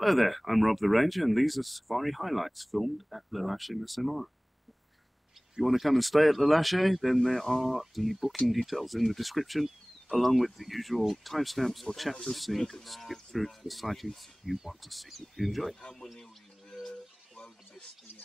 Hello there, I'm Rob the Ranger, and these are safari highlights filmed at Lalashe Maasai If you want to come and stay at Lalashe, then there are the booking details in the description, along with the usual timestamps or chapters so you can skip through to the sightings you want to see. Enjoy. harmony with uh, wild beast.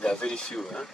There are very few, huh?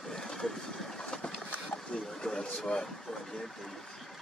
That's why.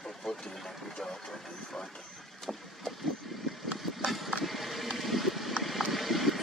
Popote inakuja watu wanaifuata.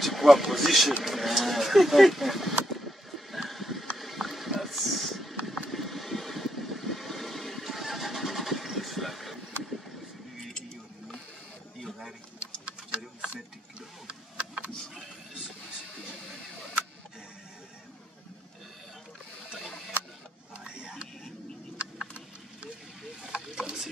Chukua position.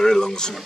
Very long zoom.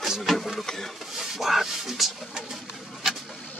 Let me have a look here. What?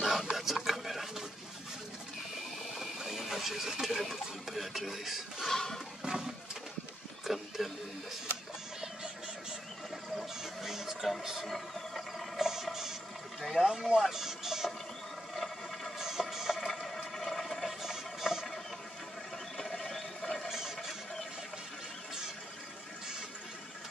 Now that's a camera. Can you imagine a terrible compared to this? Can tell in the rains come soon.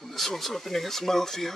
And this one's opening its mouth here.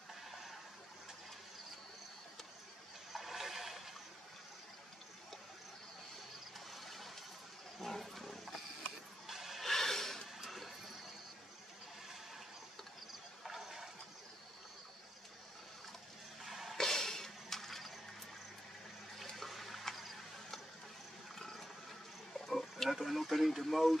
Oh, another one opening the mouth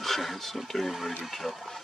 Okay, it's not doing a very good job.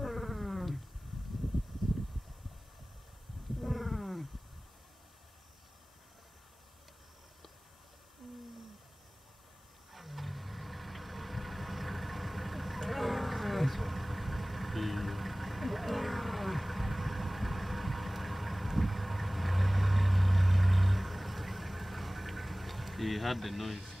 He heard the noise.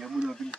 yamunogiri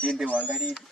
gende wangariri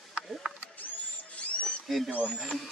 gende wangariri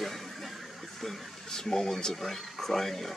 are, the small ones are very crying now.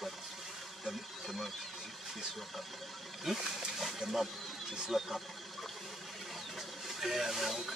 Tamam, c'est sur table. Hum? Tamam, c'est sur table. Eh, mais ok.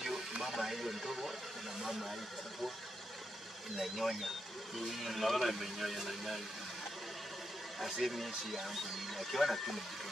Hiyo mama hiyo ndogo na mama hiyo kubwa inanyonya. Mm, naona imenyonya na nyayo. Asemi nchi yangu ni akiona tu ni kitu.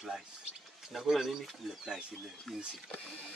Flies. Nakula nini? Ile flies ile inzi.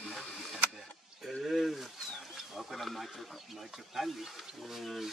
Inatembea. Eh. Wako na macho macho kali. Mm.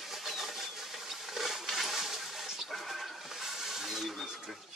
Na hiyo ni stretch.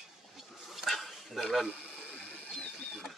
Ndalala. Anakituna.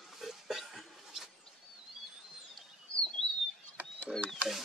Very thin.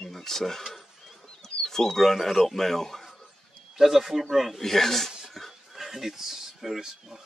And that's a full-grown adult male. That's a full grown. Yes. And it's very small.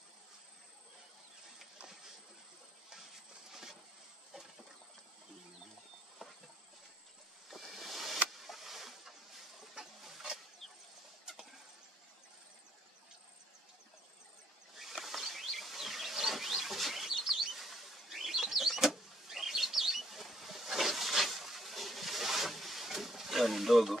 Hiyo ni ndogo.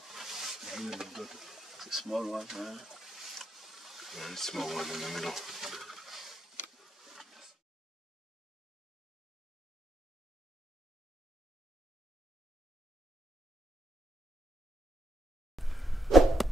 na hiyo ni mtoto It's a small one. Uh, Very small one in the middle.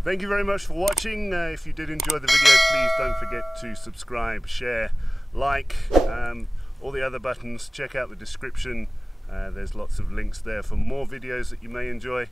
Thank you very much for watching. Uh, if you did enjoy the video, please don't forget to subscribe, share, like, um, all the other buttons. Check out the description. Uh, there's lots of links there for more videos that you may enjoy.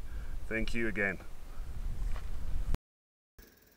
Thank you again.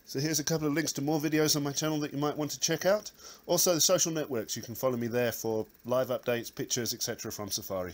So here's a couple of links to more videos on my channel that you might want to check out. Also the social networks, you can follow me there for live updates, pictures, etc. from Safari.